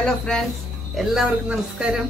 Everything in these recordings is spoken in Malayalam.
ഹലോ ഫ്രണ്ട്സ് എല്ലാവർക്കും നമസ്കാരം.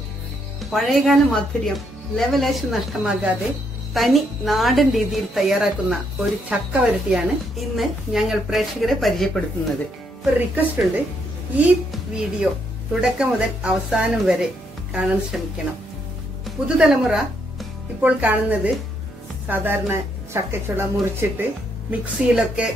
പഴയകാല മാധുര്യം ലെവലേശം നഷ്ടമാകാതെ തനി നാടൻ രീതിയിൽ തയ്യാറാക്കുന്ന ഒരു ചക്ക വരട്ടിയാണ് ഇന്ന് ഞങ്ങൾ പ്രേക്ഷകരെ പരിചയപ്പെടുത്തുന്നത്. ഒരു റിക്വസ്റ്റ് ഉണ്ട്. ഈ വീഡിയോ തുടക്കം മുതൽ അവസാനം വരെ കാണാൻ ശ്രമിക്കണം. പുതുതലമുറ ഇപ്പോൾ കാണുന്നത് സാധാരണ ചക്കച്ചുള മുറിച്ചിട്ട് മിക്സിയിലൊക്കെ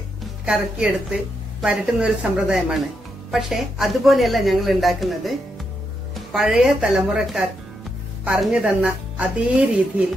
കറക്കിയെടുത്ത് വരട്ടുന്ന ഒരു സമ്പ്രദായമാണ്. പക്ഷെ അതുപോലെയല്ല ഞങ്ങൾ ഉണ്ടാക്കുന്നത്. പഴയ തലമുറക്കാർ പറഞ്ഞു തന്ന അതേ രീതിയിൽ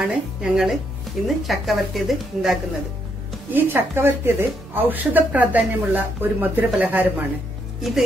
ആണ് ഞങ്ങൾ ഇന്ന് ചക്കവർത്തിയത് ഉണ്ടാക്കുന്നത്. ഈ ചക്കവർത്തിയത് ഔഷധ പ്രാധാന്യമുള്ള ഒരു മധുര പലഹാരമാണ് ഇത്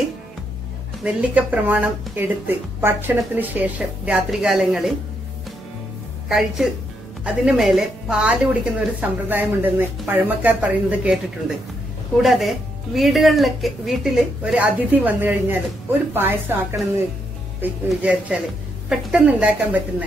നെല്ലിക്ക പ്രമാണം എടുത്ത് ഭക്ഷണത്തിന് ശേഷം രാത്രികാലങ്ങളിൽ കഴിച്ച് അതിനു മേലെ പാൽ കുടിക്കുന്ന ഒരു സമ്പ്രദായമുണ്ടെന്ന് പഴമക്കാർ പറയുന്നത് കേട്ടിട്ടുണ്ട്. കൂടാതെ വീടുകളിലൊക്കെ വീട്ടിൽ ഒരു അതിഥി വന്നു കഴിഞ്ഞാൽ ഒരു പായസം ആക്കണമെന്ന് വിചാരിച്ചാൽ പെട്ടെന്ന് ഉണ്ടാക്കാൻ പറ്റുന്ന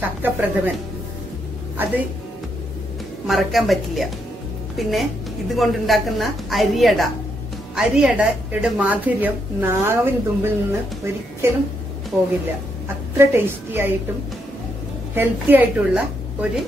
ചക്കപ്രഥമൻ. അത് മറക്കാൻ പറ്റില്ല. പിന്നെ ഇതുകൊണ്ടുണ്ടാക്കുന്ന അരിയട. അരിയടയുടെ മാധുര്യം നാവിൻ തുമ്പിൽ നിന്ന് ഒരിക്കലും പോകില്ല. അത്ര ടേസ്റ്റി ആയിട്ടും ഹെൽത്തി ആയിട്ടുള്ള ഒരു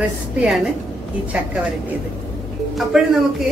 റെസിപ്പിയാണ് ഈ ചക്ക വരട്ടിയത്. അപ്പോഴും നമുക്ക്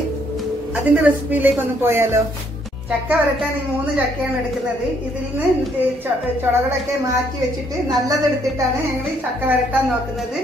അതിന്റെ റെസിപ്പിയിലേക്ക് ഒന്ന് പോയാലോ? ചക്ക വരട്ടാൻ ഈ മൂന്ന് ചക്കയാണ് എടുക്കുന്നത്. ഇതിൽ നിന്ന് ചുളകളൊക്കെ മാറ്റി വെച്ചിട്ട് നല്ലതെടുത്തിട്ടാണ് ഞങ്ങൾ ചക്ക വരട്ടാൻ നോക്കുന്നത്.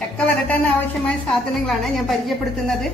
ചക്ക വരട്ടാൻ ആവശ്യമായ സാധനങ്ങളാണ് ഞാൻ പരിചയപ്പെടുത്തുന്നത്.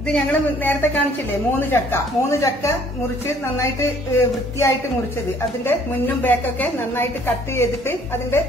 ഇത് ഞങ്ങൾ നേരത്തെ കാണിച്ചില്ലേ? മൂന്ന് ചക്ക. മൂന്ന് ചക്ക മുറിച്ച് നന്നായിട്ട് വൃത്തിയായിട്ട് മുറിച്ചത്. അതിന്റെ മുന്നും ബാക്കൊക്കെ നന്നായിട്ട് കട്ട് ചെയ്തിട്ട് അതിന്റെ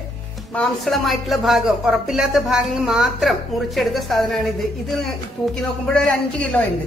മാംസളമായിട്ടുള്ള ഭാഗം ഉറപ്പില്ലാത്ത ഭാഗങ്ങൾ മാത്രം മുറിച്ചെടുത്ത സാധനമാണ് ഇത് ഇത് തൂക്കി നോക്കുമ്പോൾ ഒരു അഞ്ച് കിലോ ഉണ്ട്.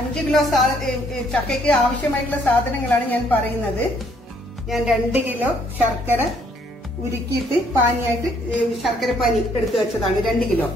അഞ്ച് കിലോ ചക്കയ്ക്ക് ആവശ്യമായിട്ടുള്ള സാധനങ്ങളാണ് ഞാൻ പറയുന്നത്. ഞാൻ രണ്ട് കിലോ ശർക്കര ഉരുക്കിയിട്ട് പാനിയായിട്ട് ശർക്കര പാനി എടുത്തു വെച്ചതാണ് രണ്ട് കിലോ.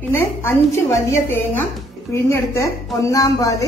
പിന്നെ അഞ്ച് വലിയ തേങ്ങ പിഴിഞ്ഞെടുത്ത് ഒന്നാം പാൽ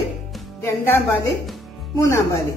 രണ്ടാം പാൽ മൂന്നാം പാൽ.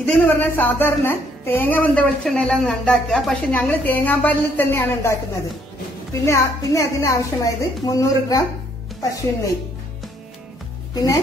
ഇതെന്ന് പറഞ്ഞാൽ സാധാരണ തേങ്ങ വെന്ത വെളിച്ചെണ്ണയിലാണ് ഉണ്ടാക്കുക. പക്ഷെ ഞങ്ങൾ തേങ്ങാപ്പാലിൽ തന്നെയാണ് ഉണ്ടാക്കുന്നത്. പിന്നെ പിന്നെ അതിന് ആവശ്യമായത് മുന്നൂറ് ഗ്രാം പശുവിൻ നെയ് പിന്നെ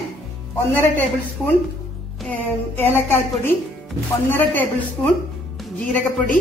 ഒന്നര ടേബിൾ സ്പൂൺ ഏലക്കായ്പൊടി ഒന്നര ടേബിൾ സ്പൂൺ ജീരകപ്പൊടി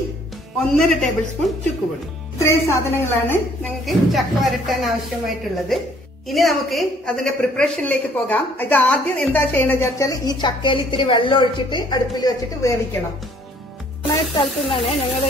ഒന്നര ടേബിൾ സ്പൂൺ ചുക്കുപൊടി. ഇത്രയും സാധനങ്ങളാണ് ഞങ്ങൾക്ക് ചക്ക വരട്ടാൻ ആവശ്യമായിട്ടുള്ളത്. ഇനി നമുക്ക് അതിന്റെ പ്രിപ്പറേഷനിലേക്ക് പോകാം. ഇത് ആദ്യം എന്താ ചെയ്യണമെന്ന് വെച്ചാൽ ഈ ചക്കയിൽ ഇത്തിരി വെള്ളം ഒഴിച്ചിട്ട് അടുപ്പിൽ വെച്ചിട്ട് വേവിക്കണം. നന്നായി സ്ഥലത്തു നിന്നാണ് ഞങ്ങൾ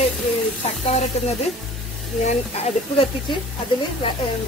ചക്ക വരട്ടുന്നത്. ഞാൻ അടുപ്പ് കത്തിച്ച് അതിൽ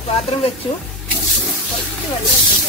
പാത്രം വെച്ചു. കുറച്ച് വെള്ളം ഇട്ടിട്ട്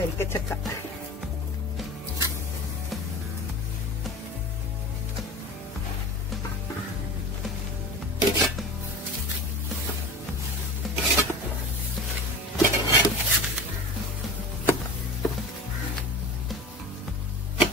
വരിക്കച്ചക്ക.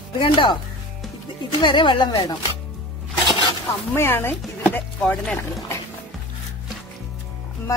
ഇത് കണ്ടോ? ഇത് ഇതുവരെ വെള്ളം വേണം. അമ്മയാണ് ഇതിന്റെ കോർഡിനേറ്റർ അമ്മ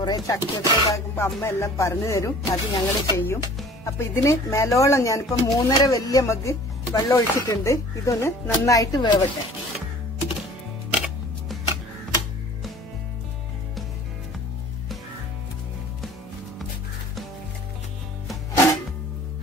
കുറെ ചക്കയൊക്കെ ഇതാക്കുമ്പോ അമ്മ എല്ലാം പറഞ്ഞു തരും. അത് ഞങ്ങൾ ചെയ്യും. അപ്പൊ ഇതിന് മേലോളം ഞാനിപ്പോ മൂന്നര വലിയ മഗ് വെള്ളം ഒഴിച്ചിട്ടുണ്ട്. ഇതൊന്ന് നന്നായിട്ട് വേവട്ടെ.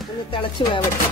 ഒന്ന് തിളച്ച് വേവട്ടെ.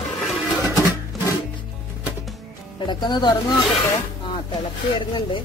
ഇടക്കൊന്ന് തുറന്നു നോക്കട്ടെ. ആ തിളച്ച് വരുന്നുണ്ട്.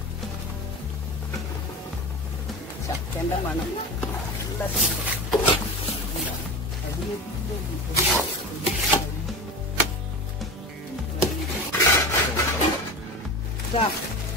ചക്കന്റെ മണം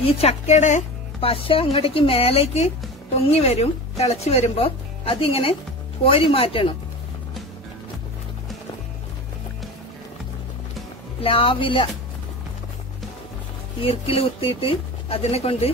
ഈ ചക്കയുടെ പശ അങ്ങോട്ടേക്ക് മേലേക്ക് പൊങ്ങി വരും തിളച്ചു വരുമ്പോ അതിങ്ങനെ കോരി മാറ്റണം. ലാവില ഈർക്കിൽ കുത്തിയിട്ട് അതിനെ കൊണ്ട്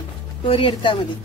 കോരിയെടുത്താൽ മതി.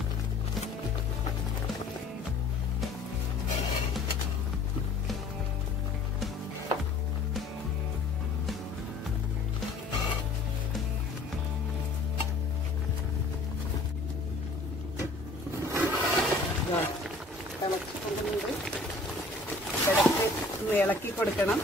ഇളക്കി കൊടുക്കണം.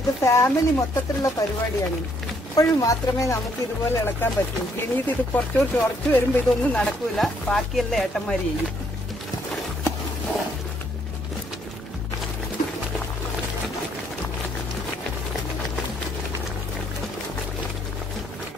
ഇത് ഫാമിലി മൊത്തത്തിലുള്ള പരിപാടിയാണ്. ഇപ്പോഴും മാത്രമേ നമുക്ക് ഇതുപോലെ ഇളക്കാൻ പറ്റൂ. ഇനിയിട്ട് ഇത് കുറച്ചുകൂടി കുറച്ച് വരുമ്പോ ഇതൊന്നും നടക്കൂല. ബാക്കിയെല്ലാം ഏട്ടന്മാര് ചെയ്യും.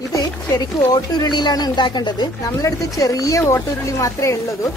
ഇത് ശരിക്കും ഓട്ടുരുളിയിലാണ് ഉണ്ടാക്കേണ്ടത്. നമ്മളടുത്ത് ചെറിയ ഓട്ടുരുളി മാത്രമേ ഉള്ളൂ.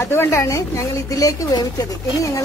അതുകൊണ്ടാണ് ഞങ്ങൾ ഇതിലേക്ക് വേവിച്ചത്. ഇനി ഞങ്ങൾ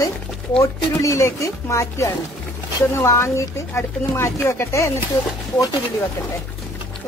ഓട്ടുരുളിയിലേക്ക് മാറ്റുകയാണ്. ഇതൊന്ന് വാങ്ങിയിട്ട് അടുത്തുനിന്ന് മാറ്റി വെക്കട്ടെ എന്നിട്ട് ഓട്ടുരുളി വെക്കട്ടെ.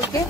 ഓക്കെ?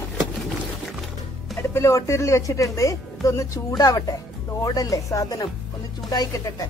അടുപ്പിൽ ഓട്ടുരുളി വെച്ചിട്ടുണ്ട്. ഇതൊന്ന് ചൂടാവട്ടെ. ഓടല്ലേ സാധനം? ഒന്ന് ചൂടായി കിട്ടട്ടെ.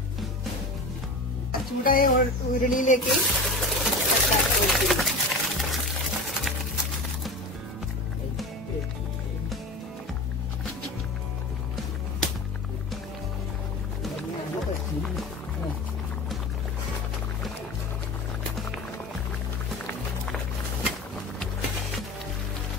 ചൂടായ ഉരുളിയിലേക്ക്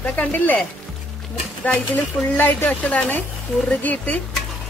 വെക്കാം ഓട്ടുരുളി. ഇതാ കണ്ടില്ലേ? ഇതാ ഇതിന് ഫുള്ളായിട്ട് വെച്ചതാണ്. ഉറുകിയിട്ട്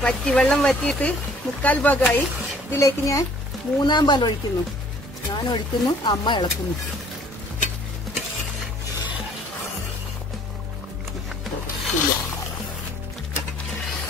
വറ്റി വെള്ളം വറ്റിയിട്ട് മുക്കാൽ ഭാഗമായി. ഇതിലേക്ക് ഞാൻ മൂന്നാം പാൽ ഒഴിക്കുന്നു. ഞാൻ ഒഴിക്കുന്നു അമ്മ ഇളക്കുന്നു.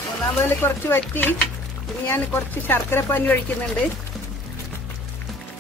മൂന്നാം പാൽ കുറച്ച് വറ്റി. ഇനി ഞാൻ കുറച്ച് ശർക്കര പാനി ഒഴിക്കുന്നുണ്ട്.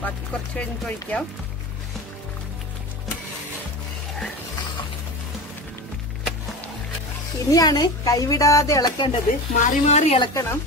ബാക്കി കുറച്ച് കഴിഞ്ഞിട്ട് ഒഴിക്കാം. ഇനിയാണ് കൈവിടാതെ ഇളക്കേണ്ടത്. മാറി മാറി ഇളക്കണം.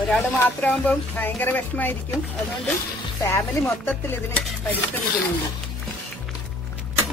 ഒരാൾ മാത്രമാകുമ്പം ഭയങ്കര വിഷമായിരിക്കും അതുകൊണ്ട് ഫാമിലി മൊത്തത്തിൽ ഇതിന് പരിശ്രമിക്കുന്നുണ്ട്.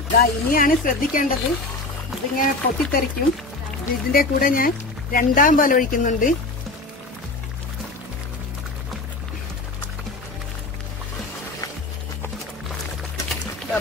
ഇതാ ഇനിയാണ് ശ്രദ്ധിക്കേണ്ടത്. ഇതിങ്ങനെ പൊട്ടിത്തെറിക്കും. ഇതിന്റെ കൂടെ ഞാൻ രണ്ടാം പാൽ ഒഴിക്കുന്നുണ്ട്.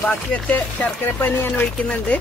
ബാക്കി വെച്ച ശർക്കരപ്പനി ഞാൻ ഒഴിക്കുന്നുണ്ട്.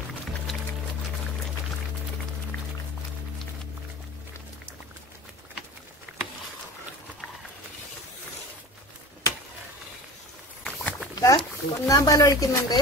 ഒന്നാം പാൽ ഒഴിക്കുന്നുണ്ട്.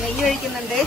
നെയ്യ് ഒഴിക്കുന്നുണ്ട്.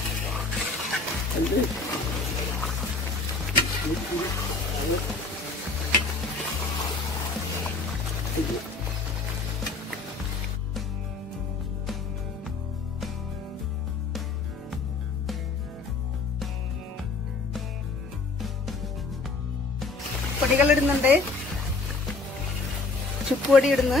ചുക്കുപൊടി ഇടുന്നു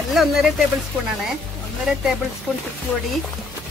എല്ലാം ഒന്നര ടേബിൾ സ്പൂൺ ആണ്. ഒന്നര ടേബിൾ സ്പൂൺ ചുക്കുപൊടി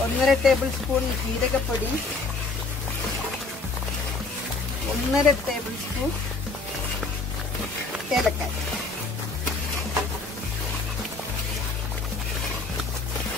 ഒന്നര ടേബിൾ സ്പൂൺ ജീരകപ്പൊടി ഒന്നര ടേബിൾ സ്പൂൺ ഏലക്കായ.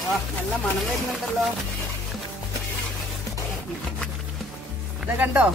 ആ നല്ല മണം വരുന്നുണ്ടല്ലോ. ഇത് കണ്ടോ?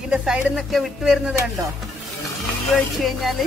ഇതിന്റെ സൈഡിൽ നിന്നൊക്കെ വിട്ടു വരുന്നത് കണ്ടോ? നെയ്യ് ഒഴിച്ചു കഴിഞ്ഞാൽ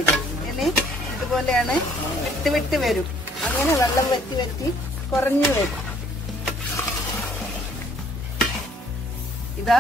ഇനി ഇതുപോലെയാണ് വിട്ട് വിട്ട് വരും. അങ്ങനെ വെള്ളം വറ്റി വറ്റി കുറഞ്ഞു വരും. ഇതാ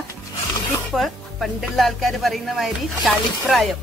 ഇതിപ്പോ പണ്ടുള്ള ആൾക്കാർ പറയുന്ന മാതിരി ചളിപ്രായം.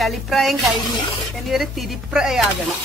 ചളിപ്രായം കഴിഞ്ഞ് ഒരു തിരിപ്രായാകണം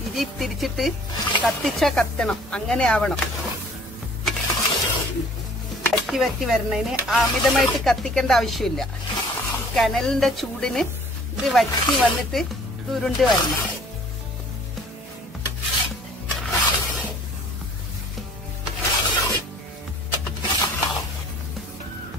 തിരി തിരിച്ചിട്ട് കത്തിച്ച കത്തണം. അങ്ങനെ ആവണം. വറ്റി വറ്റി വരുന്നതിന് അമിതമായിട്ട് കത്തിക്കേണ്ട ആവശ്യമില്ല. ഈ കനലിന്റെ ചൂടിന് ഇത് വറ്റി വന്നിട്ട് തുരുണ്ട് ഉരുണ്ട് വരണം.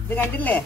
ഇത് കണ്ടില്ലേ?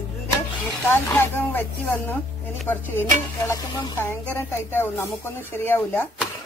ഇതിന്റെ മുക്കാൽ ഭാഗം വറ്റി വന്നു. ഇനി കുറച്ച് ഇനി ഇളക്കുമ്പം ഭയങ്കര ടൈറ്റ് ആവും. നമുക്കൊന്നും ശരിയാവില്ല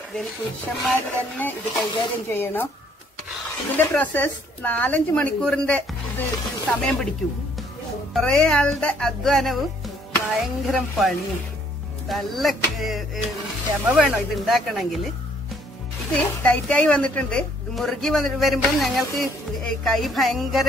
ഇതിന് പുരുഷന്മാർ തന്നെ ഇത് കൈകാര്യം ചെയ്യണം. ഇതിന്റെ പ്രോസസ് നാലഞ്ച് മണിക്കൂറിന്റെ ഇത് സമയം പിടിക്കും. കുറെ ആളുടെ അധ്വാനവും ഭയങ്കര പണിയും. നല്ല ക്ഷമ വേണം ഇത് ഉണ്ടാക്കണമെങ്കിൽ? ഇത് ടൈറ്റായി വന്നിട്ടുണ്ട്. മുറുകി വന്നിട്ട് വരുമ്പോൾ ഞങ്ങൾക്ക് കൈ ഭയങ്കര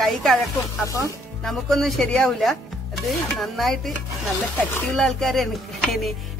കൈ കഴക്കും. അപ്പം നമുക്കൊന്നും ശരിയാവില്ല അത് നന്നായിട്ട് നല്ല കട്ടിയുള്ള ആൾക്കാരെ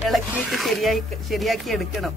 ഇളക്കിയിട്ട് ശരിയായി ശരിയാക്കി എടുക്കണം.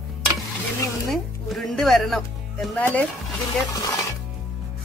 ഇനി ഒന്ന് ഉരുണ്ട് വരണം. എന്നാലേ ഇതിന്റെ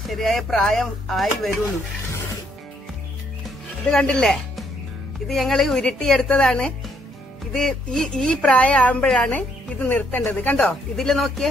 ശരിയായ പ്രായം ആയി വരുള്ളൂ. ഇത് കണ്ടില്ലേ? ഇത് ഞങ്ങൾ ഉരുട്ടിയെടുത്തതാണ്. ഇത് ഈ ഈ പ്രായം ആകുമ്പോഴാണ് ഇത് നിർത്തേണ്ടത്. കണ്ടോ? ഇതിൽ നോക്കിയേ.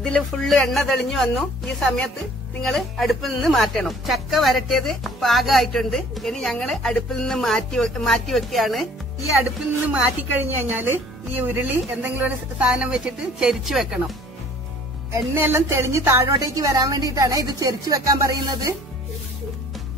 ഇതിൽ ഫുള്ള് എണ്ണ തെളിഞ്ഞു വന്നു. ഈ സമയത്ത് നിങ്ങൾ അടുപ്പിൽ നിന്ന് മാറ്റണം. ചക്ക വരട്ടിയത് പാകമായിട്ടുണ്ട്. ഇനി ഞങ്ങൾ അടുപ്പിൽ നിന്ന് മാറ്റി മാറ്റി വെക്കുകയാണ്. ഈ അടുപ്പിൽ നിന്ന് മാറ്റി കഴിഞ്ഞു കഴിഞ്ഞാൽ ഈ ഉരുളി എന്തെങ്കിലും ഒരു സാധനം വെച്ചിട്ട് ചരിച്ചു വെക്കണം. എണ്ണയെല്ലാം തെളിഞ്ഞ് താഴോട്ടേക്ക് വരാൻ വേണ്ടിയിട്ടാണ് ഇത് ചെരിച്ചു വെക്കാൻ പറയുന്നത്.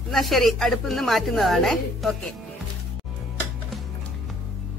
എന്നാ ശരി അടുപ്പിൽ നിന്ന് മാറ്റുന്നതാണ്. ഓക്കെ.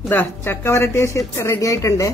ഇതാ ചക്ക വരട്ടിയ റെഡി ആയിട്ടുണ്ട്.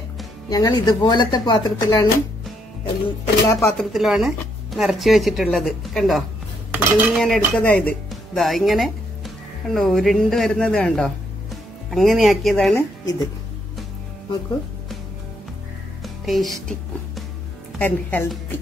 ഞങ്ങൾ ഇതുപോലത്തെ പാത്രത്തിലാണ് എല്ലാ പാത്രത്തിലുമാണ് നിറച്ചു വെച്ചിട്ടുള്ളത്. കണ്ടോ? ഇതിൽ നിന്ന് ഞാൻ എടുത്തതായത് ഇതാ. ഇങ്ങനെ കണ്ടോ ഉരുണ്ട് വരുന്നത് കണ്ടോ? അങ്ങനെയാക്കിയതാണ് ഇത്. നോക്കൂ. ടേസ്റ്റി. ആൻഡ് ഹെൽത്തി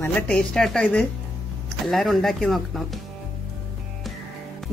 നല്ല ടേസ്റ്റ് ആട്ടോ ഇത്. എല്ലാരും ഉണ്ടാക്കി നോക്കണം.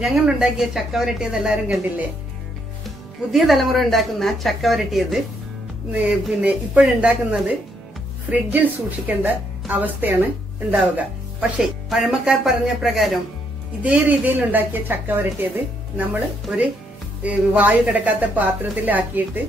ഞങ്ങൾ ഉണ്ടാക്കിയ ചക്ക വരട്ടിയത് എല്ലാരും കണ്ടില്ലേ? പുതിയ തലമുറ ഉണ്ടാക്കുന്ന ചക്ക വരട്ടിയത് പിന്നെ ഇപ്പോഴുണ്ടാക്കുന്നത് ഫ്രിഡ്ജിൽ സൂക്ഷിക്കേണ്ട അവസ്ഥയാണ് ഉണ്ടാവുക. പക്ഷേ പഴമക്കാർ പറഞ്ഞ പ്രകാരം ഇതേ രീതിയിൽ ഉണ്ടാക്കിയ ചക്ക വരട്ടിയത് നമ്മൾ ഒരു വായു കിടക്കാത്ത പാത്രത്തിലാക്കിയിട്ട്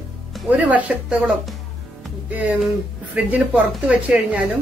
ഒരു വർഷത്തോളം ഫ്രിഡ്ജിന് പുറത്ത് വെച്ച് കഴിഞ്ഞാലും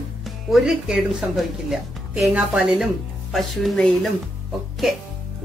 ഒരു കേടും സംഭവിക്കില്ല. തേങ്ങാപ്പാലിലും പശു നെയ്യിലും ഒക്കെ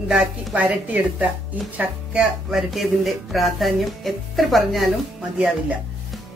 ഉണ്ടാക്കി വരട്ടിയെടുത്ത ഈ ചക്ക വരട്ടിയതിന്റെ പ്രാധാന്യം എത്ര പറഞ്ഞാലും മതിയാവില്ല.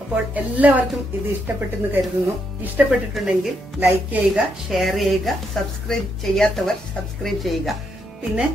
അപ്പോൾ എല്ലാവർക്കും ഇത് ഇഷ്ടപ്പെട്ടെന്ന് കരുതുന്നു. ഇഷ്ടപ്പെട്ടിട്ടുണ്ടെങ്കിൽ ലൈക്ക് ചെയ്യുക ഷെയർ ചെയ്യുക സബ്സ്ക്രൈബ് ചെയ്യാത്തവർ സബ്സ്ക്രൈബ് ചെയ്യുക. പിന്നെ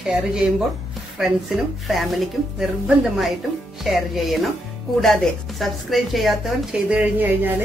ഷെയർ ചെയ്യുമ്പോൾ ഫ്രണ്ട്സിനും ഫാമിലിക്കും നിർബന്ധമായിട്ടും ഷെയർ ചെയ്യണം. കൂടാതെ സബ്സ്ക്രൈബ് ചെയ്യാത്തവർ ചെയ്തു കഴിഞ്ഞു കഴിഞ്ഞാൽ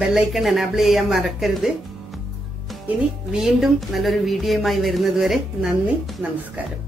ബെല്ലൈക്കൺ എനാബിൾ ചെയ്യാൻ മറക്കരുത്. ഇനി വീണ്ടും നല്ലൊരു വീഡിയോയുമായി വരുന്നതുവരെ നന്ദി നമസ്കാരം.